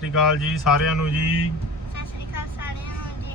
ਸ੍ਰੀ ਅਕਾਲ ਜੀ ਸਾਰਿਆਂ ਨੂੰ ਜੀ। ਸਤਿ ਸ਼੍ਰੀ ਅਕਾਲ ਸਾਰਿਆਂ ਨੂੰ ਜੀ।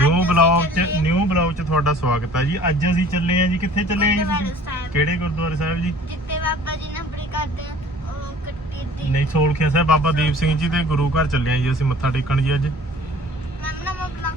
ਨਿਊ ਬਲੌਗ ਚ। ਨਿਊ ਬਲੌਗ ਚ ਤੁਹਾਡਾ ਸਵਾਗਤ ਹੈ ਜੀ। ਅੱਜ ਅਸੀਂ ਚੱਲੇ ਆ ਜੀ ਕਿੱਥੇ ਚੱਲੇ ਆ ਜੀ ਗੁਰਦੁਆਰਾ ਤੁਸੀਂ? ਸਾਹਿਬ। ਕਿਹੜੇ ਗੁਰਦੁਆਰੇ ਸਾਹਿਬ ਜੀ? ਜਿੱਤੇ ਬਾਬਾ ਜੀ ਨੇ ਆਪਣੀ ਕਰਦੇ ਉਹ ਕੱਟੀ ਦੀ ਨਹੀਂ ਸੋਲਖਿਆ ਸਾਹਿਬ ਬਾਬਾ ਦੀਪ ਸਿੰਘ ਜੀ ਦੇ ਗੁਰੂ ਘਰ ਚੱਲੇ ਆ ਜੀ ਅਸੀਂ ਮੱਥਾ ਟੇਕਣ ਜੀ ਅੱਜ। ਮੈਂ ਨਾ ਮੋਬਲਾ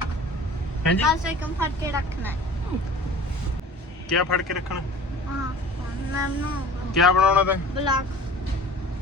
ਹਾਂਜੀ? ਬਸ ਇੱਕ ਫੜ ਕੇ ਰੱਖਣਾ ਹੈ। ਕੀ ਫੜ ਕੇ ਰੱਖਣਾ? ਹਾਂ ਮੈਂ ਬਣਾਉਂਗਾ ਕੀ ਬਣਾਉਣਾ ਤਾਂ? ਬਲਾਕ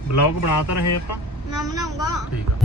ਬਲੌਗ ਬਣਾ ਤਾਂ ਰਹੇ ਆਪਾਂ? ਮੈਂ ਬਣਾਉਂਗਾ। ਠੀਕ ਆ।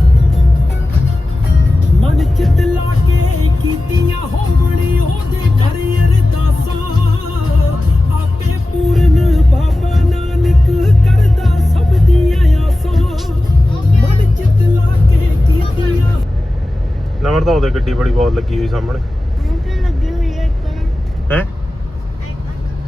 ਮਨ ਚਿਤ ਲਾ ਕੇ ਕੀਤੀਆਂ ਹੋਵਣੀ ਉਹਦੇ ਘਰ ਅਰਦਾਸਾਂ। ਆਪੇ ਪੂਰਨ ਬਾਬਾ ਨਾਨਕ ਕਰਦਾ ਸਭ ਦੀਆਂ ਆਸਾਂ। ਮਨ ਚਿਤ ਲਾ ਕੇ ਕੀਤੀਆਂ ਨੰਬਰ ਤਾਂ ਉਹਦੇ ਗੱਡੀ ਬੜੀ ਬਹੁਤ ਲੱਗੀ ਹੋਈ ਸਾਹਮਣੇ। ਮੈਨੂੰ ਤੇ ਲੱਗੀ ਹੋਈ ਹੈ ਇੱਕ ਨਾ ਹੈ? ਇੱਕ ਲੱਗੀ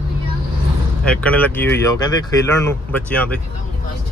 ਹੋਈ ਆ? ਐਕਣੇ ਲੱਗੀ ਹੋਈ ਆ ਉਹ ਕਹਿੰਦੇ ਖੇਲਣ ਨੂੰ ਬੱਚਿਆਂ ਦੇ।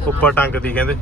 ਉੱਪਰ ਟੰਗਦੀ ਕਹਿੰਦੇ।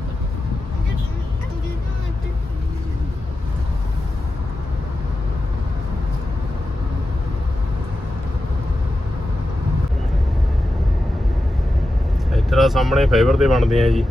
ਇੱਧਰ ਸਾਹਮਣੇ ਫਾਈਬਰ ਦੇ ਬਣਦੇ ਆ ਜੀ।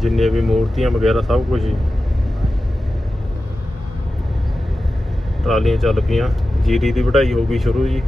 ਜਿੰਨੇ ਵੀ ਮੂਰਤੀਆਂ ਵਗੈਰਾ ਸਭ ਕੁਝ ਹੀ ਟਰਾਲੀਆਂ ਚੱਲ ਪਈਆਂ। ਜੀਰੀ ਦੀ ਵਢਾਈ ਹੋ ਗਈ ਸ਼ੁਰੂ ਜੀ।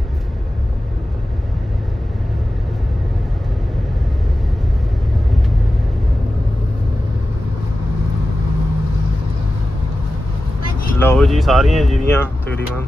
ਲਓ ਜੀ, ਸਾਰੀਆਂ ਜੀਰੀਆਂ ਤਕਰੀਬਨ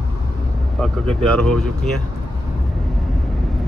ਪੱਕ ਕੇ ਤਿਆਰ ਹੋ ਚੁੱਕੀਆਂ।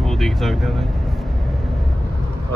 ਉਹ ਦੇਖ ਸਕਦੇ ਹੋ ਤੁਸੀਂ।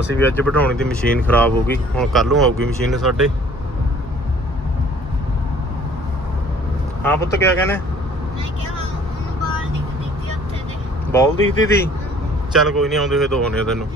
ਅਸੀਂ ਵੀ ਅੱਜ ਬਿਠਾਉਣੀ ਦੀ ਮਸ਼ੀਨ ਖਰਾਬ ਹੋ ਗਈ। ਹੁਣ ਕੱਲ ਨੂੰ ਆਊਗੀ ਮਸ਼ੀਨ ਸਾਡੇ। ਹਾਂ ਪੁੱਤ ਕਿਆ ਕਹਿੰਦੇ ਮੈਂ ਕਿਹਾ ਉਹਨੂੰ ਬਾਲ ਦਿਖਦੀ ਸੀ ਉੱਥੇ ਦੇ ਬੌਲ ਦਿਖਦੀ ਤੀ? ਚੱਲ ਕੋਈ ਨਹੀਂ ਆਉਂਦੇ ਹੋਏ ਦੋਨੇ ਤੈਨੂੰ।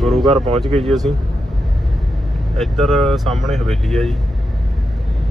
ਗੁਰੂ ਘਰ ਪਹੁੰਚ ਗਏ ਜੀ ਅਸੀਂ। ਇੱਧਰ ਸਾਹਮਣੇ ਹਵੇਲੀ ਆ ਜੀ।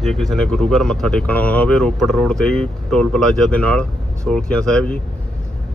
ਜੇ ਕਿਸੇ ਨੇ ਗੁਰੂ ਘਰ ਮੱਥਾ ਟੇਕਣਾ ਹੋਵੇ ਰੋਪੜ ਰੋਡ ਤੇ ਹੀ ਟੋਲ ਪਲਾਜ਼ਾ ਦੇ ਨਾਲ ਸੋਲਖੀਆਂ ਸਾਹਿਬ ਜੀ।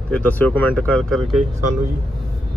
ਤੇ ਦੱਸਿਓ ਕਮੈਂਟ ਕਰ ਕਰਕੇ ਸਾਨੂੰ ਜੀ,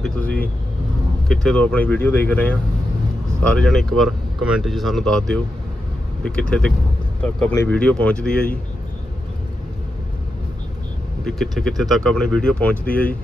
ਵੀ ਤੁਸੀਂ ਕਿੱਥੇ ਤੋਂ ਆਪਣੀ ਵੀਡੀਓ ਦੇਖ ਰਹੇ ਆ। ਸਾਰੇ ਜਣੇ ਇੱਕ ਵਾਰ ਕਮੈਂਟ 'ਚ ਸਾਨੂੰ ਦੱਸ ਦਿਓ ਵੀ ਕਿੱਥੇ ਤੱਕ ਤੱਕ ਆਪਣੀ ਵੀਡੀਓ ਪਹੁੰਚਦੀ ਹੈ ਜੀ। ਵੀ ਕਿੱਥੇ ਕਿੱਥੇ ਤੱਕ ਆਪਣੀ ਵੀਡੀਓ ਪਹੁੰਚਦੀ ਹੈ ਜੀ।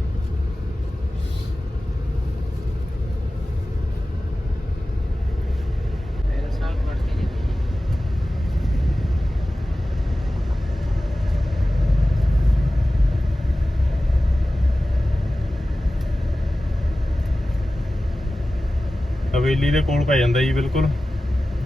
ਦਿੱਲੀ ਦੇ ਕੋਲ ਪੈ ਜਾਂਦਾ ਜੀ, ਬਿਲਕੁਲ।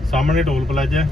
ਸਾਹਮਣੇ ਟੋਲ ਪਲਾਜ਼ਾ ਹੈ।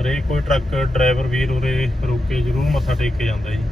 ਹਰੇਕ ਕੋਈ ਟਰੱਕ ਡਰਾਈਵਰ ਵੀਰ ਉਰੇ ਰੁਕ ਕੇ ਜ਼ਰੂਰ ਮੱਥਾ ਟੇਕ ਕੇ ਜਾਂਦਾ ਜੀ।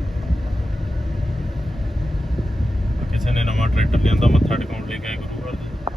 ਕਿਸੇ ਨੇ ਨਵਾਂ ਟਰੈਕਟਰ ਲਿਆਂਦਾ, ਮੱਥਾ ਟਿਕਾਉਣ ਲਈ ਗਏ ਗੁਰੂ ਘਰ ਦੇ।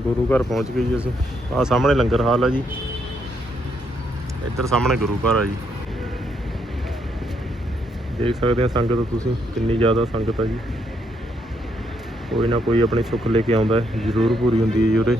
ਗੁਰੂ ਘਰ ਪਹੁੰਚ ਗਏ ਜੀ ਅਸੀਂ। ਆ ਸਾਹਮਣੇ ਲੰਗਰ ਹਾਲ ਆ ਜੀ। ਇੱਧਰ ਸਾਹਮਣੇ ਗੁਰੂ ਘਰ ਆ ਜੀ। ਦੇਖ ਸਕਦੇ ਆ ਸੰਗਤ ਤੁਸੀਂ, ਕਿੰਨੀ ਜ਼ਿਆਦਾ ਸੰਗਤ ਆ ਜੀ। ਕੋਈ ਨਾ ਕੋਈ ਆਪਣੀ ਸੁੱਖ ਲੈ ਕੇ ਆਉਂਦਾ ਹੈ, ਜ਼ਰੂਰ ਪੂਰੀ ਹੁੰਦੀ ਹੈ ਜੀ ਉਰੇ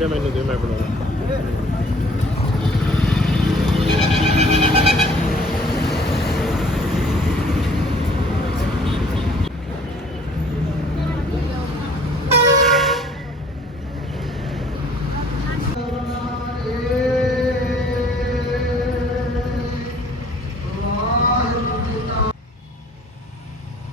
ਮੈਨੂੰ ਦੇ, ਮੈਂ ਬਣਾਉਣਾ।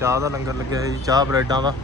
ਚਾਹ ਦਾ ਲੰਗਰ ਲੱਗਿਆ ਹੈ ਜੀ ਚਾਹ ਬ੍ਰੈਡਾਂ ਦਾ।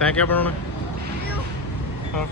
ਤੈਂ ਕਿਆ ਬਣਾਉਣਾ? ਹਾਂ।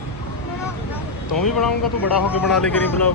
ਤੂੰ ਵੀ ਬਣਾਉਂਗਾ ਤੂੰ ਬੜਾ ਹੋ ਕੇ ਬਣਾ ਲੈ ਕਰੀ ਬਲੌਗ।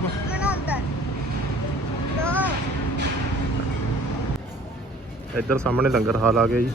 ਇੱਧਰ ਸਾਹਮਣੇ ਲੰਗਰ ਹਾਲ ਆ ਗਿਆ ਜੀ।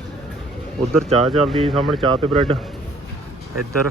ਉਧਰ ਚਾਹ ਚੱਲਦੀ ਹੈ ਜੀ, ਸਾਹਮਣੇ ਚਾਹ ਤੇ ਬ੍ਰੈਡ। ਇੱਧਰ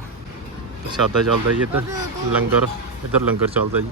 ਪ੍ਰਸ਼ਾਦਾ ਚੱਲਦਾ ਜੀ ਇੱਧਰ ਲੰਗਰ। ਇੱਧਰ ਲੰਗਰ ਚੱਲਦਾ ਜੀ।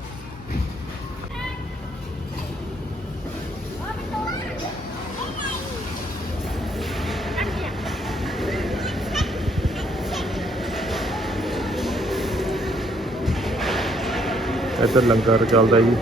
ਇੱਧਰ ਲੰਗਰ ਚੱਲਦਾ ਜੀ।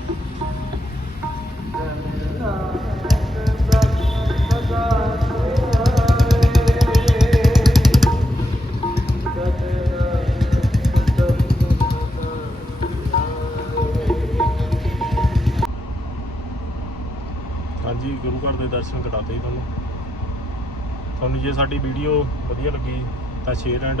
ਜੇ ਸਾਡੀ ਵੀਡੀਓ ਵਧੀਆ ਲੱਗੀ ਤਾਂ ਸ਼ੇਅਰ ਐਂਡ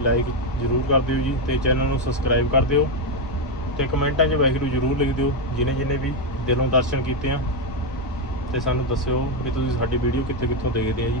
ਲਾਈਕ ਜਰੂਰ ਕਰ ਦਿਓ ਜੀ ਤੇ ਚੈਨਲ ਨੂੰ ਸਬਸਕ੍ਰਾਈਬ ਕਰ ਦਿਓ ਤੇ ਕਮੈਂਟਾਂ 'ਚ ਵਾਹਿਗੁਰੂ ਜਰੂਰ ਲਿਖ ਦਿਓ ਜਿਨੇ ਜਿਨੇ ਵੀ ਦਿਲੋਂ ਦਰਸ਼ਨ ਕੀਤੇ ਆ ਤੇ ਸਾਨੂੰ ਦੱਸਿਓ ਵੀ ਤੁਸੀਂ ਸਾਡੀ ਵੀਡੀਓ ਕਿੱਥੇ ਕਿੱਥੋਂ ਦੇਖਦੇ ਆ ਜੀ।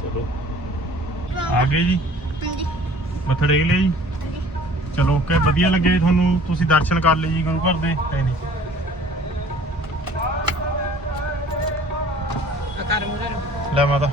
ਚਲੋ। ਆ ਗਏ ਜੀ। ਮੱਥਾ ਟੇਕ ਲਿਆ ਜੀ। ਚਲੋ ਓਕੇ ਵਧੀਆ ਲੱਗੇ ਜੀ ਤੁਹਾਨੂੰ। ਤੁਸੀਂ ਦਰਸ਼ਨ ਕਰ ਲਏ ਜੀ ਗੁਰੂ ਘਰ ਦੇ। ਨਹੀਂ ਨਹੀਂ। ਲੈ ਮਾਤਾ।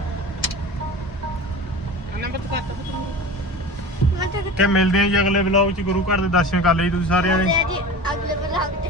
ਤਾਂ ਮਿਲਦੇ ਆ ਜੀ ਅਗਲੇ ਵਲੌਗ 'ਚ ਗੁਰੂ ਘਰ ਦੇ ਦਰਸ਼ਨ ਕਰ ਲਈ ਤੁਸੀਂ ਸਾਰਿਆਂ ਨੇ। ਜੀ ਅਗਲੇ ਬਲਾਗ ਤੇ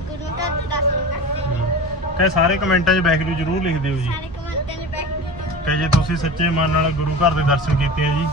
ਗੁਰੂ ਘਰ ਦੇ ਦਰਸ਼ਨ ਕਰਦੇ ਕਿ ਸਾਰੇ ਕਮੈਂਟਾਂ 'ਚ ਵਾਹਿਗੁਰੂ ਜਰੂਰ ਲਿਖ ਦਿਓ ਜੀ। ਸਾਰੇ ਕਮੈਂਟਾਂ 'ਚ ਜੇ ਤੁਸੀਂ ਸੱਚੇ ਮਨ ਨਾਲ ਗੁਰੂ ਘਰ ਦੇ ਦਰਸ਼ਨ ਕੀਤੇ ਆ ਜੀ।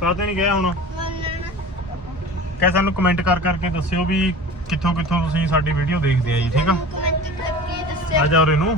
ਕਾਹਤੇ ਨਹੀਂ ਗਿਆ ਹੁਣ? ਮੰਨਣਾ ਕਿ ਸਾਨੂੰ ਕਮੈਂਟ ਕਰ ਕਰਕੇ ਦੱਸਿਓ ਵੀ ਕਿੱਥੋਂ ਕਿੱਥੋਂ ਤੁਸੀਂ ਸਾਡੀ ਵੀਡੀਓ ਦੇਖਦੇ ਆ ਜੀ ਠੀਕ ਆ? ਕਮੈਂਟ ਕਰਕੇ ਆ ਜਾ ਉਰੇ ਨੂੰ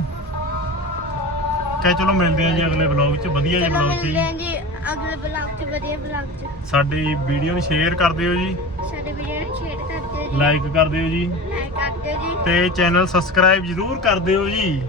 ਕਿ ਚਲੋ ਮਿਲਦੇ ਆ ਜੀ ਅਗਲੇ ਵਲੌਗ 'ਚ ਵਧੀਆ ਜਿਹੇ ਵਲੌਗ 'ਚ ਜੀ। ਅਗਲੇ ਬਲਾਗ ਤੇ ਵਧੀਆ ਬਲਾਗ ਚ। ਸਾਡੀ ਵੀਡੀਓ ਨੂੰ ਸ਼ੇਅਰ ਕਰ ਦਿਓ ਜੀ। ਸਾਡੇ ਵੀਡੀਓ ਨੂੰ ਸ਼ੇਅਰ ਕਰ ਦਿਓ ਜੀ। ਲਾਈਕ ਕਰ ਦਿਓ ਜੀ। ਲਾਈਕ ਕਰ ਦਿਓ ਜੀ। ਤੇ ਚੈਨਲ ਸਬਸਕ੍ਰਾਈਬ ਜਰੂਰ ਕਰ ਦਿਓ ਜੀ।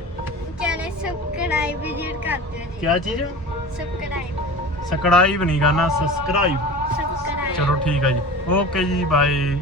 ਚੈਨਲ ਸਬਸਕ੍ਰਾਈਬ ਵੀ ਜ਼ਰੂਰ ਕਰ ਦਿਓ ਜੀ। ਕਿਆ ਚੀਜ਼? ਸਬਸਕ੍ਰਾਈਬ ਸਬਸਕ੍ਰਾਈਬ ਨਹੀਂ ਕਰਨਾ ਸਬਸਕ੍ਰਾਈਬ ਸਬਸਕ੍ਰਾਈਬ ਚਲੋ ਠੀਕ ਆ ਜੀ। ਓਕੇ ਜੀ ਬਾਏ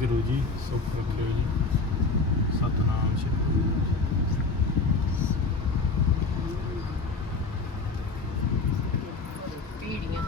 ਵਾਹਿਗੁਰੂ ਜੀ ਸੁਖ ਰੱਖਿਓ ਜੀ। ਸਤਨਾਮ ਸ਼੍ਰੀ ਪੀੜੀਆਂ।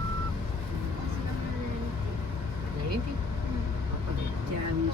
ਲੈਣੀ ਤੀ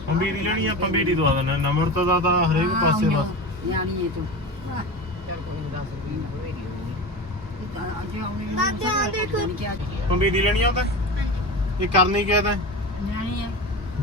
ਪੰਬੀਰੀ ਲੈਣੀ ਆ ਪੰਬੀਰੀ ਦਵਾ ਦੇਣਾ ਨੰਬਰ ਦਾ ਤਾਂ ਹਰੇਕ ਪਾਸੇ ਬਸ। ਨਿਆਣੀ ਹੈ ਤੂੰ। ਚੱਲ ਕੋਈ ਨੀ, ਦਸ ਰੁਪਏ ਦੀ ਹੋਏਗੀ ਹੋਣੀ। ਦਾਦੇ ਆ। ਦੇਖੋ ਪੰਬੀਰੀ ਲੈਣੀ ਆ ਤਾਂ? ਇਹ ਕਰਨੀ ਕਿਆ ਤਾਂ? ਨਿਆਣੀ ਹੈ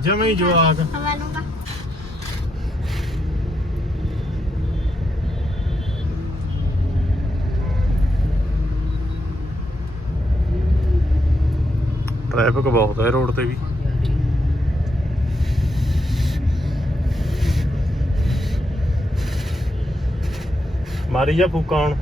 ਜਮੇ ਹੀ ਜਵਾਕ। ਹਵਾ ਲੂੰਗਾ ਟ੍ਰੈਫਿਕ ਬਹੁਤ ਹੈ ਰੋਡ ਤੇ ਵੀ। ਮਾਰੀ ਜਾ ਫੂਕਾ ਹੁਣ।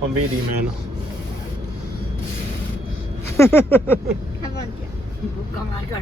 ਪੰਬੀਰੀ ਮੈਨ ਹਵਾ ਗਿਆ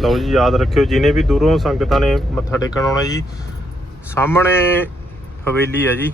ਲਓ ਜੀ, ਯਾਦ ਰੱਖਿਓ, ਜਿਹਨੇ ਵੀ ਦੂਰੋਂ ਸੰਗਤਾਂ ਨੇ ਮੱਥਾ ਟੇਕਣ ਆਉਣਾ ਜੀ, ਸਾਹਮਣੇ ਹਵੇਲੀ ਆ ਜੀ।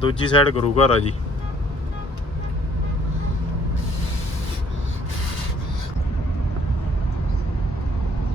ਦੂਜੀ ਸਾਈਡ ਗੁਰੂ ਘਰ ਆ ਜੀ।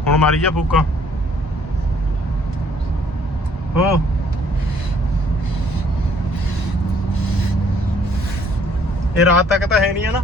ਹੁਣ ਮਾਰੀ ਜਾ ਫੂਕਾਂ। ਹੋ। ਇਹ ਰਾਤ ਤੱਕ ਤਾਂ ਹੈ ਨਹੀਂ ਹੈ ਨਾ?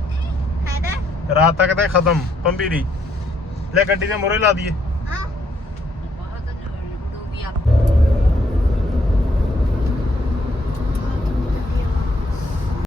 ਹੈ ਤਾਂ। ਰਾਤ ਤੱਕ ਤਾਂ ਇਹ ਖਤਮ ਪੰਬੀਰੀ ਲੈ ਗੱਡੀ ਦੇ ਮੋਰੇ ਲਾ ਦਈਏ।